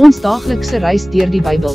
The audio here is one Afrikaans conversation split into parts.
ons daaglikse reis deur die Bybel.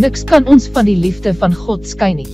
Niks kan ons van die liefde van God skei nie.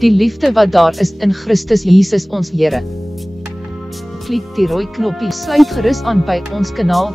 Die liefde wat daar is in Christus Jesus ons Here. Klik die rooi knoppie sluit gerus aan by ons kanaal